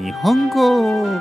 日本語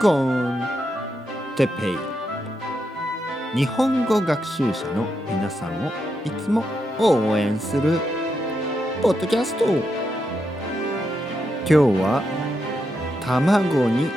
コンテペイ。日本語学習者の皆さんをいつも応援するポッドキャスト。今日は卵に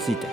ついて。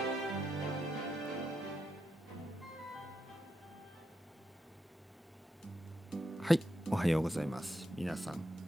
はいおはようございます。皆さん。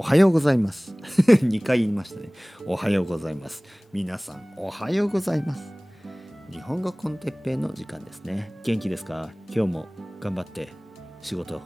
おはようございます。2回言いましたね。おはようございます。皆さんおはようございます。日本語コンテッペイの時間ですね。元気ですか？今日も頑張って仕事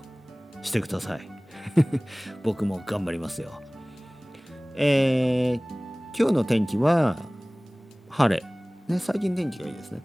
してください。僕も頑張りますよ。えー、今日の天気は晴れ、ね、最近天気がいいですね。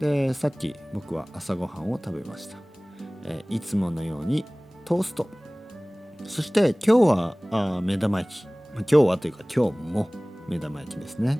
でさっき僕は朝ごはんを食べました、えー、いつものようにトーストそして今日はあ目玉焼き。今日はというか今日も目玉焼きですね。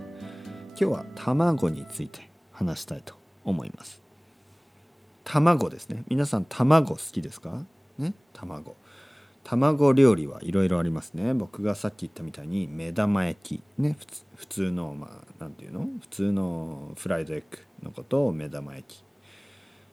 今日は卵について話したいと思います。卵ですね。皆さん卵好きですか？ね？卵。卵料理はいろいろありますね。僕がさっき言ったみたいに目玉焼き。ね？普通のまあ何て言うの？普通のフライドエッグのことを目玉焼き。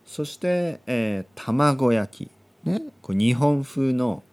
そして、えー、卵焼き。ね？これ日本風の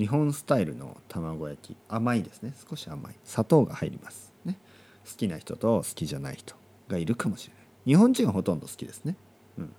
日本スタイルの卵焼き。甘いですね。少し甘い。砂糖が入ります。ね。好きな人と好きじゃない人がいるかもしれない。日本人はほとんど好きですね。うん。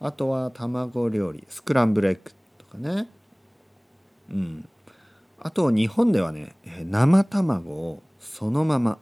あとは卵料理。スクランブルエッグとかね。うん。あと日本ではね生卵をそのまま。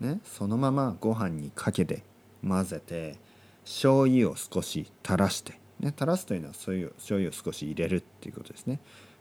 ね。そのままご飯にかけて混ぜて醤油を少し垂らして。ね。垂らすというのはそういう醤油を少し入れるっていうことですね。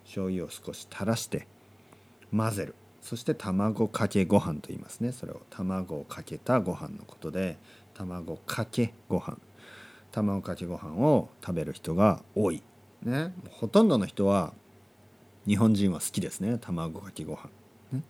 醤油を少し垂らして混ぜる。そして卵かけご飯と言いますね。それを卵をかけたご飯のことで卵かけご飯。卵かけご飯を食べる人が多い。ね。ほとんどの人は日本人は好きですね。卵かけご飯。ね。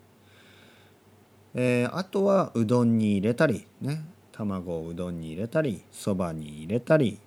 えー、あとはうどんに入れたりね。卵をうどんに入れたりそばに入れたり、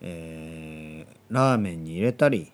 えー、ラーメンに入れたり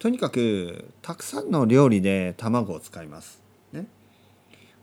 とにかくたくさんの料理で卵を使います。ね、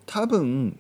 多分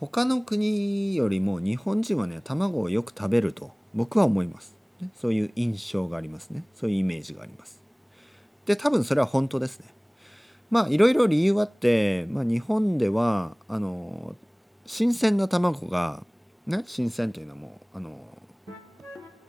他の国よりも日本人はね卵をよく食べると僕は思います。ね、そういう印象がありますね。そういうイメージがあります。で多分それは本当ですね。まあいろいろ理由あって、まあ、日本ではあの新鮮な卵がね新鮮というのはもうあの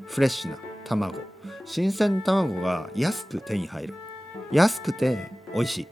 フレッシュな卵新鮮な卵が安く手に入る安くて美味しい。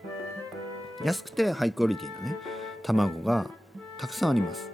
安くてハイクオリティなね卵がたくさんあります。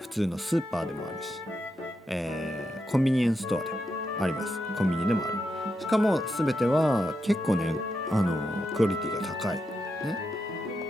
普通のスーパーでもあるし、えー、コンビニエンスストアでもあります。コンビニでもある。しかも全ては結構ねあのクオリティが高い、ね。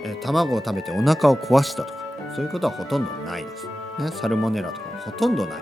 えー、卵を食べてお腹を壊したとかそういうことはほとんどないです、ね、サルモネラとかほとんどない。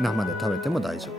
生で食べても大丈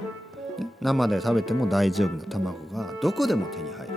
夫、ね、生で食べても大丈夫な卵がどこでも手に入る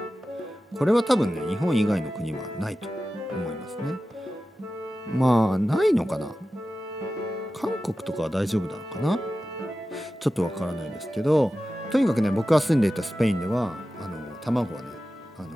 これは多分ね日本以外の国はないと思いますね。まあないのかな？韓国とかは大丈夫なのかな？ちょっとわからないですけどとにかくね僕が住んでいたスペインではあの卵はねあの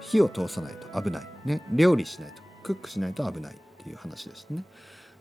火を通さないと危ない、ね、料理しないとクックしないと危ないっていう話でしたね。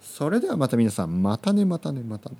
それではまた皆さんまたねまたねまたね。